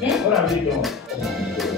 What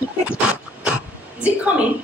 Is it coming?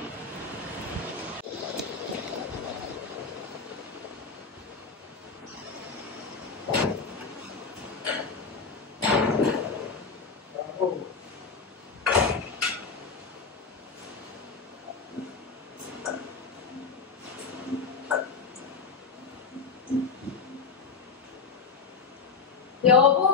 여보,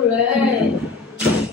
why are you so late?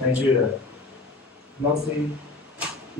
Nigeria. Nothing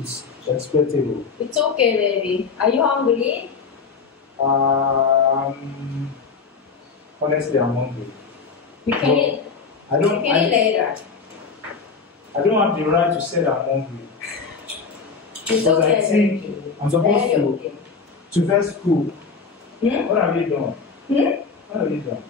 is expectable. It's okay, baby. Are you hungry? Um, honestly, I'm hungry. We can eat. I We don't. can eat later. I don't have the right to say that I'm hungry. It's Because I okay, think baby. I'm supposed Very to okay. to first school. Hmm? What have you done? Hmm? What have you done?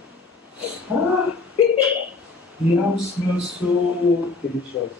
Ah, the house smells so delicious.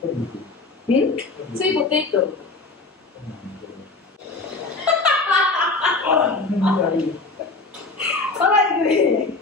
What do? Hmm? What do you do? Sweet potato. Oh my God. What are you doing?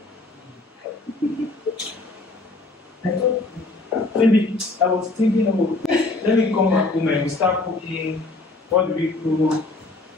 I thought maybe I was thinking of let me come back home and we start cooking. What do we cook?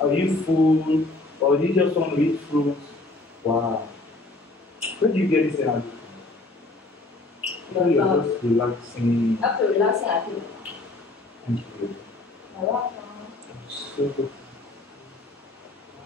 Are you food? Or do you just want to eat fruits? Wow. Where do you get this energy from? You're Uh, just relaxing. After relaxing, I feel. Thank you. I want So good.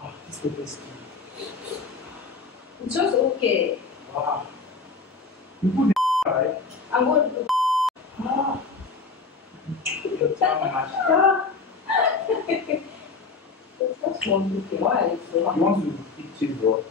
Wow, this is the best. It's just okay. Wow. You put the right? I'm going to. Ah. Your tongue mash. It's just one cooking. Why are you so You want to eat cheese bro?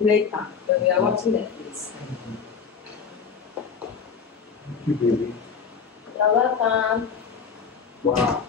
Later, when we are watching Netflix. Thank you, baby. You're welcome. Wow.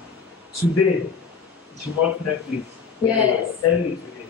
Today, it's your watch Netflix. Yes. Tell me today.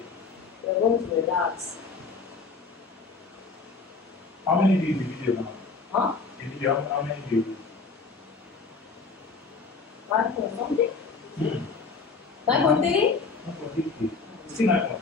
We're going to relax. How many do you the video now? Huh? The video, how, how many do you Five point something? Hmm. Three? Not for fifty. Still not for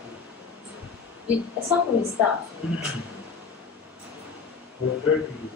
It, something is stuff. fifty. We're very good.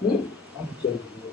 Hmm? I'm check the video.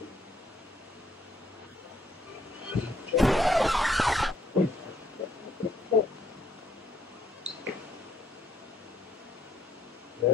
Yeah.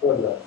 What's that?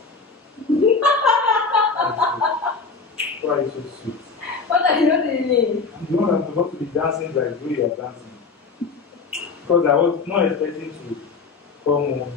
Why you so sweet? What are you doing? I'm the supposed to be dancing like you are dancing. Because I was not expecting to come home.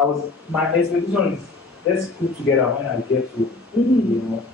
I was my expectation is let's cook together when I get home. Mm-hmm. You know.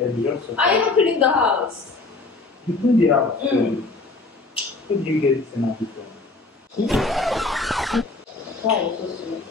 And just Are you cleaning the house? you clean the house. Mm. Where do you get this energy from? Why you so sweet?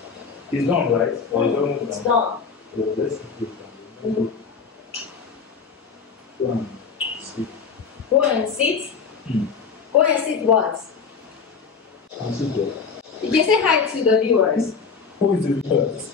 It's done, right? Or it's almost It's done? So let's keep it down. Go and sleep. Go and sit. Hmm. Go and sit what? And sit there. You can say hi to the viewers. Who is the first?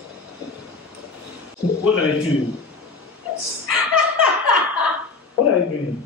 What are you doing? what are you doing?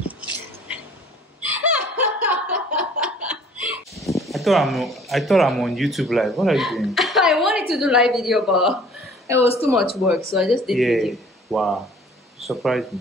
I thought I'm I thought I'm on YouTube live. What are you doing? I wanted to do live video, but it was too much work, so I just did yeah. video. Wow. Surprised me.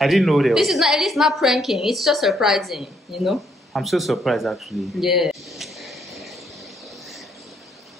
I didn't know there This was. is not at least not pranking. It's just surprising, you know. I'm so surprised actually. Yeah.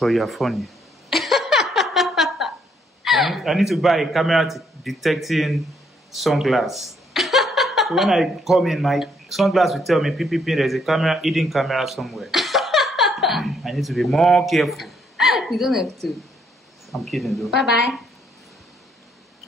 But you are funny. I, need, I need to buy a camera t- detecting sunglass. so when I come in, my sunglass will tell me, PPP, there's a camera, hidden camera somewhere. I need to be more careful. you don't have to. I'm kidding though. Bye bye.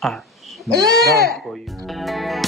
Ah, No, Eh! that's for you.